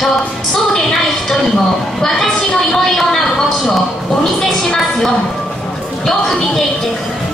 とそうでない人にも私のいろいろな動きをお見せしますよよく見ていてください。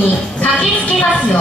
に駆けつけますよ。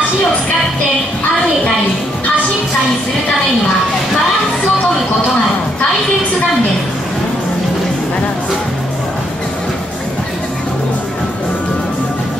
足を使って歩いたり走ったりするためにはバランスを取ることが大切なんです。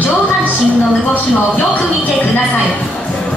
上半身の動きをよく見てください。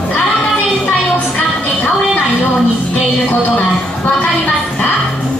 体全体を使って倒れないようにしていることがわかりますか？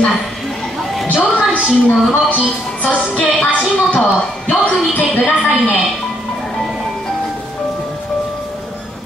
ます。上半身の動きそして足元をよく見てくださいね。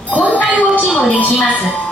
こんな動きもできます。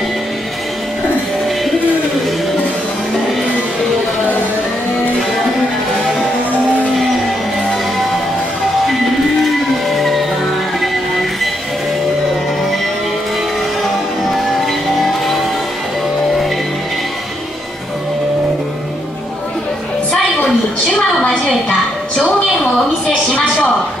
手話を交えた証言をお見せしましょう。